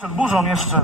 Przed burzą jeszcze.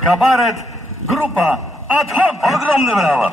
Kabaret, grupa, ad hoc. Ogromny brawa.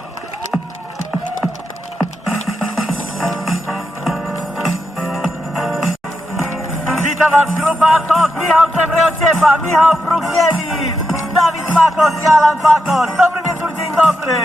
Witam Was grupa TOK, Michał Czebrociepa, Michał Pruchniewicz, Dawid Makos i Alan Pakos. Dobry wieczór, dzień dobry.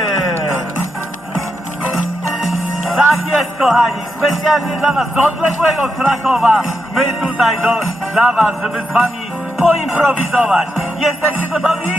Tak jest, kochani, specjalnie dla Was z odległego Krakowa, my tutaj do, dla Was, żeby z Wami poimprowizować. Jesteście gotowi?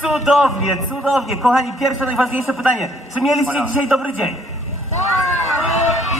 Cudownie, cudownie. Kochani, pierwsze, najważniejsze pytanie. Czy mieliście dzisiaj dobry dzień?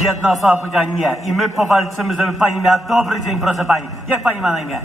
Jedna osoba powiedziała nie i my powalczymy, żeby pani miała dobry dzień, proszę pani. Jak pani ma na imię?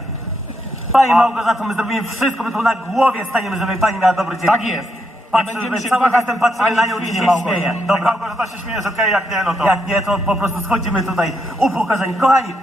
Pani Małgorzato, my zrobimy wszystko, my tu na głowie staniemy, żeby pani miała dobry dzień. Tak jest. Patrzymy, się cały czas ten patrzymy ani na nią chwili, i się Małgorzata. śmieje. Jak Dobra, Małgorzata się śmieje, jest okej, jak nie, no to... jak nie, to po prostu schodzimy tutaj upokorzeni. Kochani,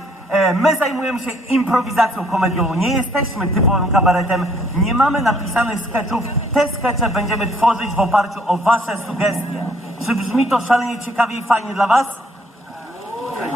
my zajmujemy się improwizacją komediową. Nie jesteśmy typowym kabaretem, nie mamy napisanych sketchów. Te skecze będziemy tworzyć w oparciu o wasze sugestie. Czy brzmi to szalenie ciekawie i fajnie dla was?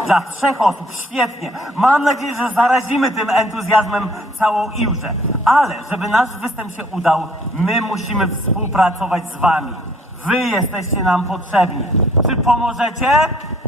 Dla trzech osób, świetnie. Mam nadzieję, że zarazimy tym entuzjazmem całą Iłżę. Ale żeby nasz występ się udał, my musimy współpracować z wami. Wy jesteście nam potrzebni. Czy pomożecie?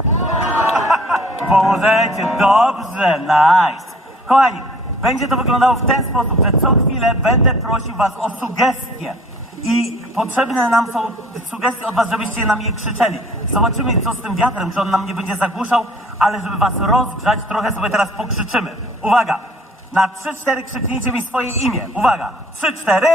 Pomożecie, dobrze, nice. Kochani, będzie to wyglądało w ten sposób, że co chwilę będę prosił was o sugestie. I potrzebne nam są sugestie od was, żebyście nam je krzyczeli. Zobaczymy, co z tym wiatrem, czy on nam nie będzie zagłuszał, ale żeby was rozgrzać, trochę sobie teraz pokrzyczymy. Uwaga! Na 3-4 krzyknijcie mi swoje imię. Uwaga! 3-4.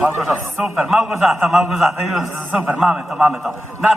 Małgorzata, super, Małgorzata, Małgorzata, już super, mamy to, mamy to. Na 3-4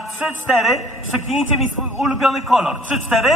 krzyknijcie mi swój ulubiony kolor. 3-4.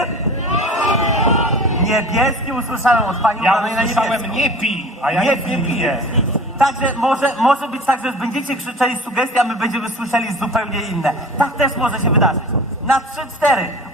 Niebieski usłyszałem od pani Ja ubranej na usłyszałem nie pij, a ja Nie nie pij. piję. Także może, może być tak, że będziecie krzyczeli sugestie, a my będziemy słyszeli zupełnie inne. Tak też może się wydarzyć. Na 3-4.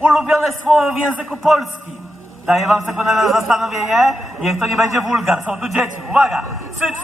Ulubione słowo w języku polskim. Daję wam sekundę na zastanowienie. Niech to nie będzie wulgar, są tu dzieci. Uwaga!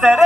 3-4.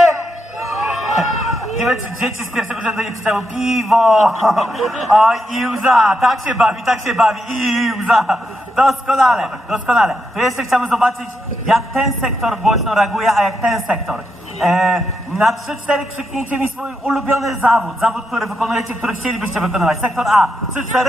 Nie wiem, czy dzieci z pierwszego rzędu nie krzyczały piwo. Oj, i łza. Tak się bawi, tak się bawi. I łza. Doskonale, doskonale. To jeszcze chciałbym zobaczyć, jak ten sektor głośno reaguje, a jak ten sektor. E, na 3-4 krzyknijcie mi swój ulubiony zawód. Zawód, który wykonujecie, który chcielibyście wykonywać. Sektor A. 3-4.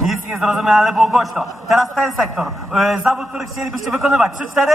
Nic nie zrozumiałem, ale było głośno. Teraz ten sektor. E, zawód, który chcielibyście wykonywać. 3-4.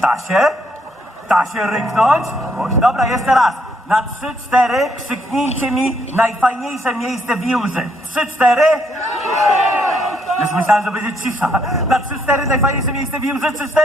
Da się? Da się ryknąć? Dobra, jeszcze raz. Na 3-4 krzyknijcie mi najfajniejsze miejsce w Iłży. 3-4. Już myślałem, że będzie cisza. Na 3-4 najfajniejsze miejsce w Iłży. 3-4.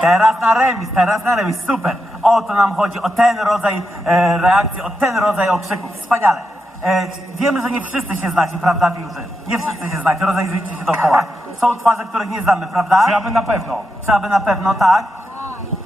Teraz na remis, teraz na remis. Super. O to nam chodzi, o ten rodzaj e, reakcji, o ten rodzaj okrzyków. Wspaniale. E, wiemy, że nie wszyscy się znacie, prawda, w Iłży? Nie wszyscy się znacie, rozejrzyjcie się dookoła. Są twarze, których nie znamy, prawda? Czy aby na pewno. Trzeba by na pewno tak.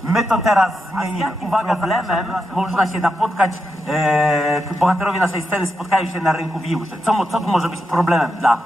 My to teraz zmienimy. Uwaga, problemem można się napotkać, e, bohaterowie naszej sceny spotkają się na rynku w. Co, co tu może być problemem dla e,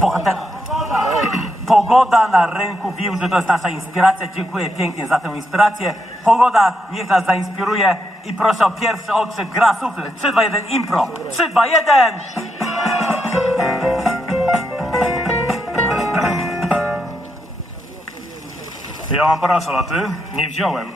bohaterów? Pogoda na rynku w to jest nasza inspiracja. Dziękuję pięknie za tę inspirację. Pogoda niech nas zainspiruje i proszę o pierwszy okrzyk gra suflet. 3, 2, 1, impro. 3, 2, 1! Ja mam parasol, a ty? Nie wziąłem.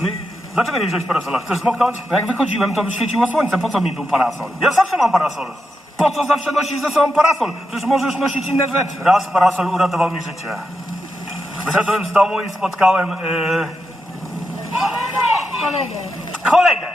No i Dlaczego nie wziąłeś parasola? Chcesz zmoknąć? No jak wychodziłem, to świeciło słońce. Po co mi był parasol? Ja zawsze mam parasol. Po co zawsze nosisz ze sobą parasol? Przecież możesz nosić inne rzeczy. Raz parasol uratował mi życie. Wyszedłem z domu i spotkałem... Yy... Kolegę!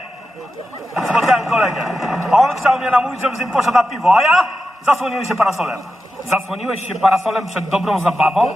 Spotkałem kolegę. A on chciał mnie namówić, żebym z nim poszedł na piwo, a ja zasłoniłem się parasolem. Zasłoniłeś się parasolem przed dobrą zabawą?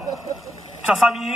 Czasami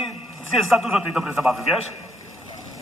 jest za dużo tej dobrej zabawy, wiesz?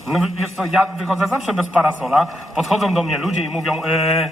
No wiesz co, ja wychodzę zawsze bez parasola. Podchodzą do mnie ludzie i mówią, yy...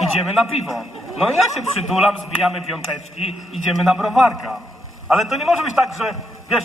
Idziemy na piwo. No ja się przytulam, zbijamy piąteczki, idziemy na browarka. Ale to nie może być tak, że wiesz,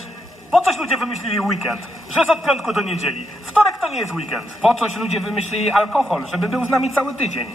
po coś ludzie wymyślili weekend, że jest od piątku do niedzieli. Wtorek to nie jest weekend. Po coś ludzie wymyślili alkohol, żeby był z nami cały tydzień.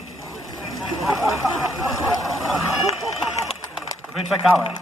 Wyczekałem.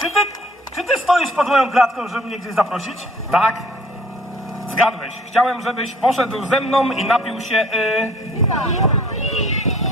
Czy ty, czy ty stoisz pod moją klatką, żeby mnie gdzieś zaprosić? Tak? Zgadłeś. Chciałem, żebyś poszedł ze mną i napił się y,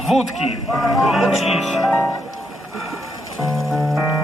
wódki. Dziś.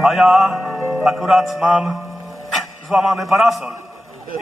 A ja akurat mam złamany parasol.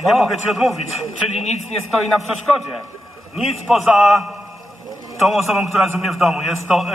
I nie O. mogę ci odmówić. Czyli nic nie stoi na przeszkodzie. Nic poza tą osobą, która jest u mnie w domu. Jest to y,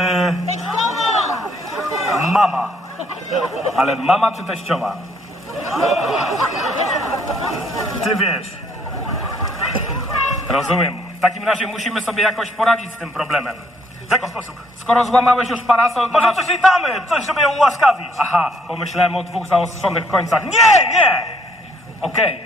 mama. Ale mama czy teściowa? Ty wiesz. Rozumiem. W takim razie musimy sobie jakoś poradzić z tym problemem. W jaki sposób? Skoro złamałeś już parasol, Może masz... coś jej damy, coś, żeby ją ułaskawić. Aha, pomyślałem o dwóch zaostrzonych końcach. Nie, nie! Okej.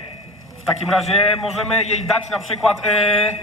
W takim razie możemy jej dać na przykład yy,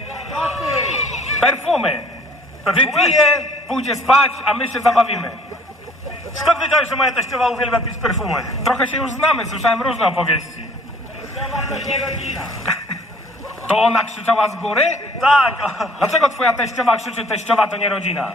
perfumy. Wypije, pójdzie spać, a my się zabawimy. Skąd wiedziałeś, że moja teściowa uwielbia pić perfumy? Trochę się już znamy, słyszałem różne opowieści. To ona krzyczała z góry? Tak, Dlaczego twoja teściowa krzyczy teściowa to nie rodzina?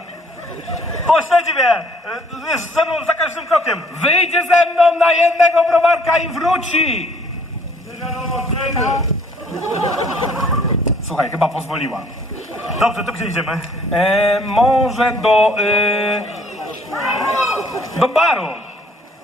pośledzi mnie. Y, Jest ze mną za każdym krokiem. Wyjdzie ze mną na jednego browarka i wróci! Słuchaj, chyba pozwoliła. Dobrze, to gdzie idziemy? E, może do. E, do baru.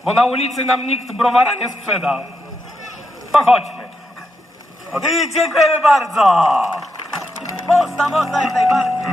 Bo na ulicy nam nikt browara nie sprzeda. To chodźmy. I dziękujemy bardzo! Można, można jak najbardziej.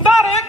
Darek,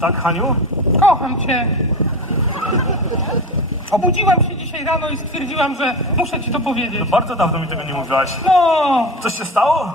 Tak, Haniu? kocham cię. Obudziłam się dzisiaj rano i stwierdziłam, że muszę ci to powiedzieć. Bardzo dawno mi tego nie mówiłaś. No, Coś się stało?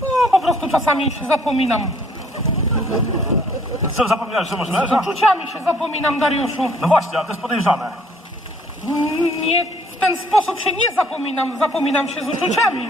no po prostu czasami się zapominam. Co, zapomniałeś, że masz Z męża? uczuciami się zapominam, Dariuszu. No właśnie, a to jest podejrzane. Nie, w ten sposób się nie zapominam. Zapominam się z uczuciami,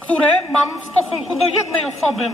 które mam w stosunku do jednej osoby.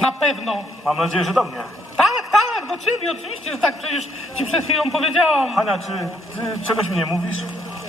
Na pewno. Mam nadzieję, że do mnie. Tak, tak, do ciebie, oczywiście, że tak, przecież ci przed chwilą powiedziałam. Hania, czy ty czegoś mi nie mówisz?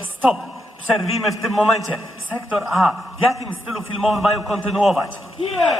Stop! Przerwijmy w tym momencie. Sektor A. W jakim stylu filmowym mają kontynuować? Killer!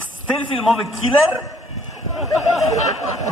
Styl filmowy killer?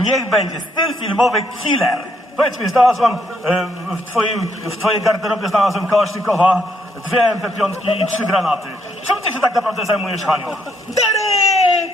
Niech będzie. Styl filmowy killer. Powiedz mi, znalazłam e, w, twoim, w twojej garderobie znalazłem Kałasznikowa, dwie MP5 i trzy granaty. Czym ty się tak naprawdę zajmujesz, Haniu? Darek!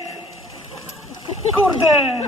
Kurde!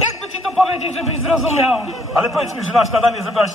Jakby ci to powiedzieć, żebyś zrozumiał? Ale powiedz mi, że na śniadanie zrobiłaś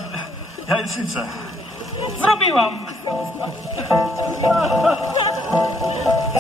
jajecznicę. Zrobiłam.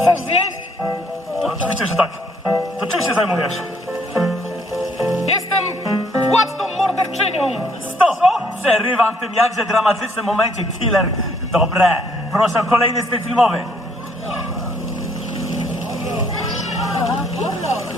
Chcesz zjeść? Oczywiście, że tak. To czym się zajmujesz? Jestem płatną morderczynią. Stop! Przerywam w tym jakże dramatycznym momencie. Killer. Dobre. Proszę o kolejny styl filmowy.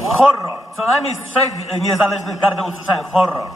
Horror. Co najmniej z trzech niezależnych gardeł usłyszałem horror.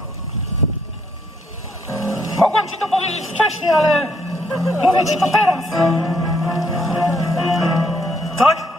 Mogłam ci to powiedzieć wcześniej, ale mówię ci to teraz. Tak?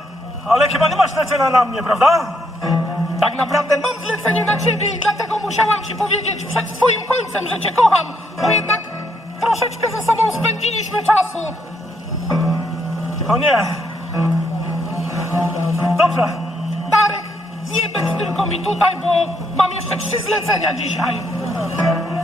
Ale chyba nie masz zlecenia na mnie, prawda? Tak naprawdę mam zlecenie na ciebie i dlatego musiałam ci powiedzieć przed twoim końcem, że cię kocham, bo jednak troszeczkę ze sobą spędziliśmy czasu. O nie. Dobrze. Darek, nie być tylko mi tutaj, bo mam jeszcze trzy zlecenia dzisiaj.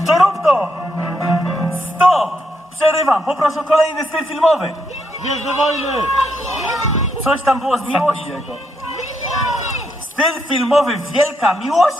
To rób to! Stop! Przerywam. Poproszę o kolejny styl filmowy. Gwiezdne wojny! Coś tam było z miłością. Styl filmowy Wielka Miłość?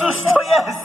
Cóż to jest?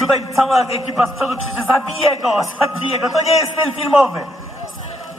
Tutaj cała ekipa z przodu krzyczy zabiję go, zabiję go. To nie jest styl filmowy.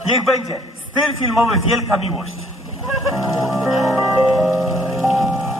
Niech będzie. Styl filmowy Wielka Miłość.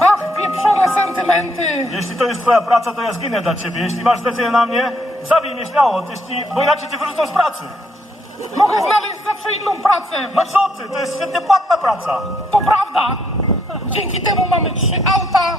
Ach, pieprzone sentymenty. Jeśli to jest twoja praca, to ja zginę dla ciebie. Jeśli masz zlecenie na mnie, zabij mnie śmiało, jeśli, bo inaczej cię wyrzucą z pracy. Mogę znaleźć zawsze inną pracę. No co ty, to jest świetnie płatna praca. To prawda. Dzięki temu mamy trzy auta,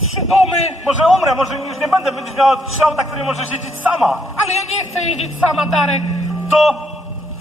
trzy domy, Może umrę, może już nie będę, będziesz miała trzy auta, które możesz jeździć sama. ale ja nie chcę jeździć sama, Darek. To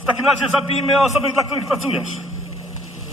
w takim razie zabijmy osoby, dla których pracujesz.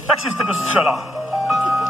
Jak się z tego strzela?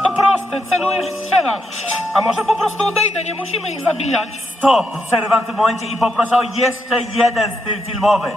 To proste, celujesz i strzelasz. A może po prostu odejdę, nie musimy ich zabijać. Stop! Przerywam w tym momencie i poproszę o jeszcze jeden styl filmowy.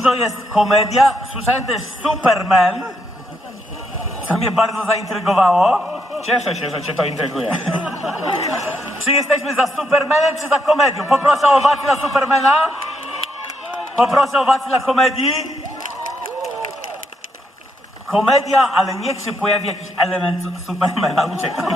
Dużo jest komedia. Słyszałem też Superman. To mnie bardzo zaintrygowało. Cieszę się, że cię to intryguje. Czy jesteśmy za Supermanem, czy za komedią? Poproszę o owację dla Supermana. Poproszę o owację dla komedii. Komedia, ale niech się pojawi jakiś element Supermana. Uciekam.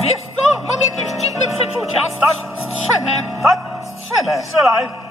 Wiesz co? Mam jakieś dziwne przeczucia. Tak? Strzelę. Tak? Strzelę. Strzelaj!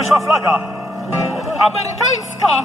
Wyszła flaga. Amerykańska.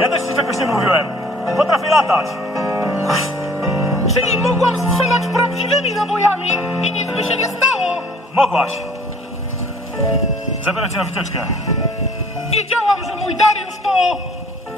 Ja też ci czegoś nie mówiłem. Potrafię latać. Czyli mogłam strzelać prawdziwymi nabojami i nic by się nie stało. Mogłaś. Zabiorę cię na wycieczkę. Wiedziałam, że mój Dariusz to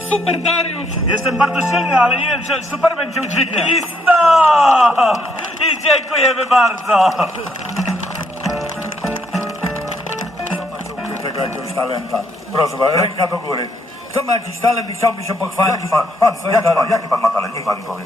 super Dariusz. Jestem bardzo silny, ale nie wiem, czy Superman cię udźwignie. I stop! I dziękujemy bardzo. Jakiegoś talenta. Proszę bardzo, ręka do góry. Kto ma jakiś talent i chciałby się pochwalić? Jaki pan, pan, swoim jaki pan, talentem? jaki pan ma talent? Niech pan mi powie.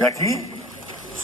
Jaki?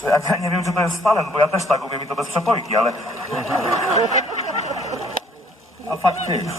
Ja, ja nie wiem, czy to jest talent, bo ja też tak umiem i to bez przepojki, ale A faktycznie.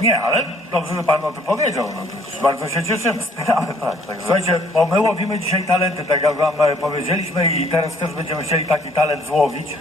Nie, ale dobrze, że pan o tym powiedział. No, to bardzo się cieszymy. ale tak, także... Słuchajcie, bo my łowimy dzisiaj talenty, tak jak wam e, powiedzieliśmy i teraz też będziemy chcieli taki talent złowić.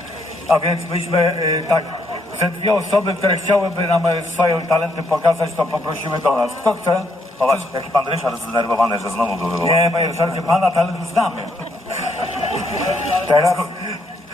A więc myśmy e, tak, ze dwie osoby, które chciałyby nam e, swoje talenty pokazać, to poprosimy do nas. Kto chce? Zobacz, jaki pan Ryszard zdenerwowany, że znowu go wywołał. Nie, panie Ryszardzie, pana talent już znamy. Teraz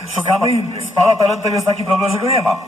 szukamy innych. Z pana talentem jest taki problem, że go nie ma.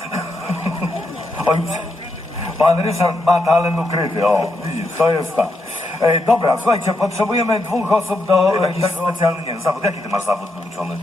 Pan Ryszard ma talent ukryty, o, widzisz, to jest tak. E, dobra, słuchajcie, potrzebujemy dwóch osób do Taki tego specjalny, nie zawód. Jaki ty masz zawód wyuczony?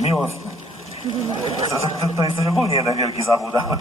miłosny. To, to, to jesteś ogólnie jeden wielki zawód, ale...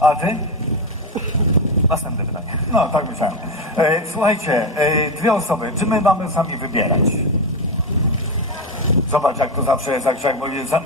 A ty? Następne pytanie. No, tak myślałem. E, słuchajcie, e, dwie osoby, czy my mamy sami wybierać? Zobacz, jak to zawsze jest, jak, jak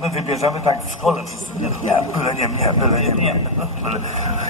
my wybierzemy tak w szkole wszyscy. Nie, Nie, byle nie mnie, byle nie mnie. Byle...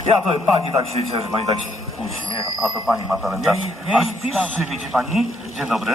Ja to pani tak się cieszy, pani tak się uśmiecha, a to pani ma talent. Nie, nie Aż idź piszczy, widzi pani? Dzień dobry.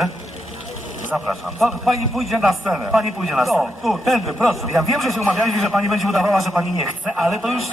Zapraszam. to pani pójdzie na scenę. Pani pójdzie na No, scenę. tu, tędy, proszę. Ja wiem, że się umawialiśmy, że pani będzie udawała, że pani nie chce, ale to już...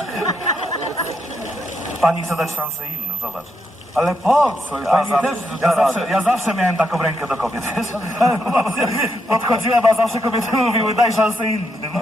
Pani chce dać szansę innym, zobacz. Ale po co? Ja, Pani za, też ja, zawsze, ja zawsze miałem taką rękę do kobiet, wiesz? Podchodziłem, a zawsze kobiety mówiły, daj szansę innym.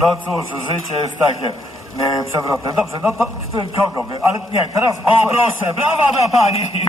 No cóż, życie jest takie e, przewrotne. Dobrze, no to kogo? Ale nie, teraz... O, proszę, brawa dla pani!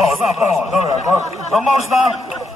O, zapraszam. Dobra, no, No można,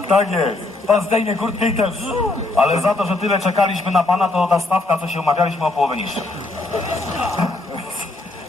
tak jest. Pan zdejmie kurtkę i też... ale za to, że tyle czekaliśmy na pana, to ta stawka, co się umawialiśmy, o połowę niższa.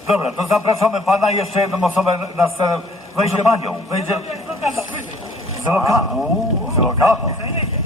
Dobra, to zapraszamy pana i jeszcze jedną osobę na scenę. Wejdzie panią. Wejdzie... Z lokalu. Z lokalu.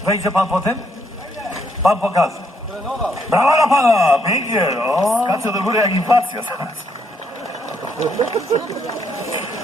Wejdzie pan po tym? Pan pokaże. Brawa dla pana! Pięknie! O, Skacze do góry jak inflacja.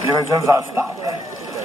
nie że aż tak.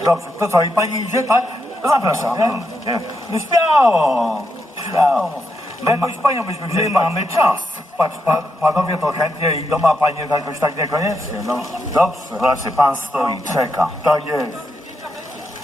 Dobrze, to co, i pani idzie, tak? Zapraszam. Nie? Nie? No śmiało! Śmiało. Jakąś panią byśmy My mamy czas. Patrz, pa, panowie to chętnie i doma panie jakoś tak niekoniecznie, no. Dobrze, Zobaczcie, pan stoi, czeka. tak jest.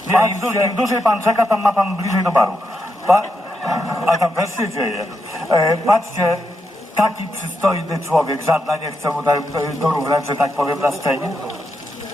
Nie, im, dłużej, im dłużej pan czeka, tam ma pan bliżej do baru. Pa, a tam też się dzieje. E, patrzcie, taki przystojny człowiek, żadna nie chce mu dorównać, że tak powiem, na scenie.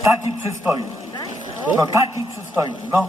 Taki przystojny. No taki przystojny, no.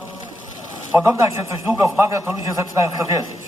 Podobno jak się coś długo wmawia, to ludzie zaczynają w to wierzyć.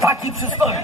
Taki przystojny.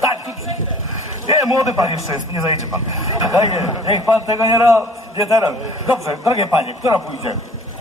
Taki przystojny. Nie, młody pan jeszcze jest, nie zajdzie pan. Jest. Niech pan tego nie robi. Nie teraz. Dobrze, drogie panie, która pójdzie?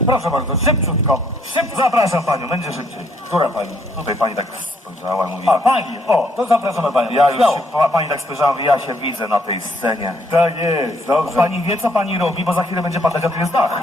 Proszę bardzo, szybciutko. Szybko. Zapraszam panią, będzie szybciej. Która pani? Tutaj pani tak spojrzała, mówi. A, pani. O, to zapraszamy panią. Ja już, Śmiało. się, pa- pani tak spojrzała, mówi, ja się widzę na tej scenie. Tak jest, dobrze. Pani wie, co pani robi, bo za chwilę będzie padać, a tu jest dach.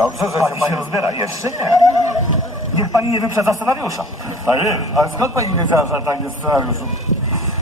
Dobrze, że Pani się pani... rozbiera. Jeszcze nie. Niech pani nie wyprzedza scenariusza. Tak jest. Ale skąd pani wiedziała, że tak jest scenariuszu?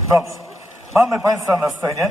Dobrze. Mamy państwa na scenie.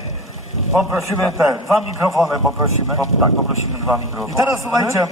Poprosimy te dwa mikrofony, poprosimy. Po, tak, poprosimy dwa I mikrofony. teraz słuchajcie,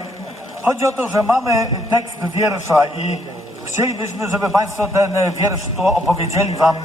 chodzi o to, że mamy tekst wiersza i chcielibyśmy, żeby Państwo ten wiersz tu opowiedzieli Wam, e,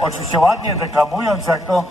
oczywiście ładnie, deklamując, jak to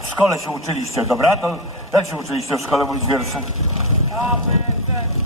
w szkole się uczyliście, dobra? To jak się uczyliście w szkole mówić wiersze?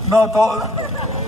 No to,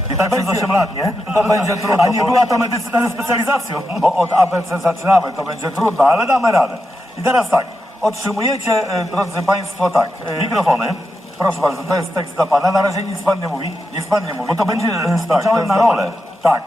I tak przez będzie- 8 lat, nie? to będzie trudno. A nie bo- była to medycyna ze specjalizacją. Bo od ABC zaczynamy, to będzie trudno, ale damy radę. I teraz tak, otrzymujecie, e, drodzy Państwo, tak. e, Mikrofony. Proszę bardzo, to jest tekst dla Pana. Na razie nic Pan nie mówi. Nic Pan nie mówi. Bo to będzie e, Tak, to na rolę. Tak.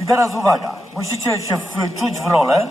I teraz uwaga. Musicie się wczuć w rolę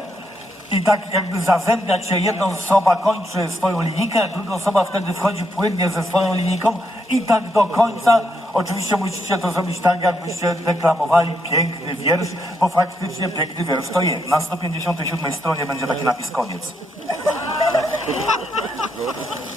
i tak jakby zazębiać się. Jedna osoba kończy swoją linijkę, a druga osoba wtedy wchodzi płynnie ze swoją linijką i tak do końca. Oczywiście musicie to zrobić tak, jakbyście deklamowali piękny wiersz, bo faktycznie piękny wiersz to jest. Na 157 stronie będzie taki napis koniec.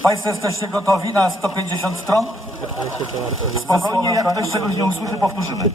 Państwo jesteście gotowi na 150 stron? Spokojnie, jak ktoś czegoś nie usłyszy, powtórzymy.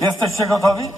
Jesteście gotowi?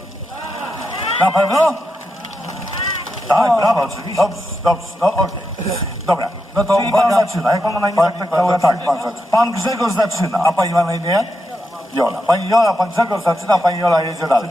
Na pewno? Tak, No, brawa, oczywiście. Dobrze, dobrze, no okej. Dobra, no to Czyli uwaga. pan zaczyna. Jak pan ma na imię, Pan, tak, tak, pan, tak, tak, pan zaczyna. Pan Grzegorz zaczyna. A pani ma na imię? Jola. Pani Jola, pan Grzegorz zaczyna, pani Jola jedzie dalej.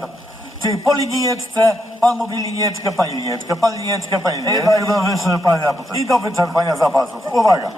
Czyli po linijeczce, pan mówi linijeczkę, pani linijeczkę, pan linijeczkę, pani I linijeczkę. tak do wyczerpania potem. I do wyczerpania zapasów. Uwaga.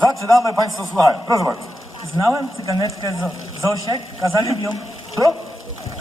Zaczynamy, państwo słuchają. Proszę bardzo. Znałem cyganeczkę Zo- Zosię, kazali mi ją, Co?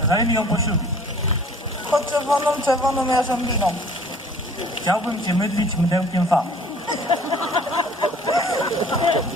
kazali mi ją poślubić. Pod czerwoną, czerwoną jarzębiną. Chciałbym cię mydlić mydełkiem fa.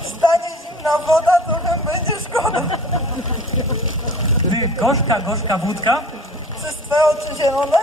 Stanie zimna woda, trochę będzie szkoda. Gdy gorzka, gorzka wódka, Przez twe oczy zielone.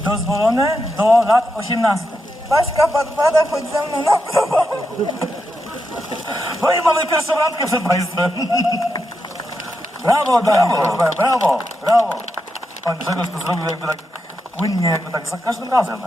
dozwolone do lat 18. Baśka Barbara, chodź ze mną na próbę. No i mamy pierwszą randkę przed państwem. Brawo, Dani, Brawo. brawo, brawo. Pan Grzegorz to zrobił jakby tak płynnie, jakby tak za każdym razem.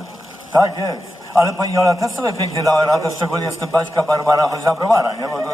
Tak. Jest. Ale pani Jola też sobie pięknie dała radę, szczególnie z tym Baśka Barbara chodzi na browara, nie? Bo to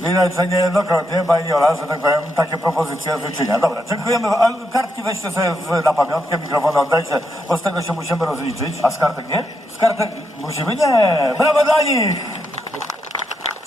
widać, że niejednokrotnie pani Jola, że tak powiem, takie propozycje wyczynia. Dobra, dziękujemy. Kartki weźcie sobie w, na pamiątkę, mikrofon oddajcie, bo z tego się musimy rozliczyć. A z kartek nie? Z kartek musimy? Nie! Brawo dla nich!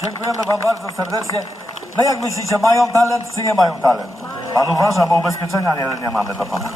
Dziękujemy wam bardzo serdecznie. No jak myślicie, mają talent czy nie mają talent? Pan uważa, bo ubezpieczenia nie, nie mamy dla pana.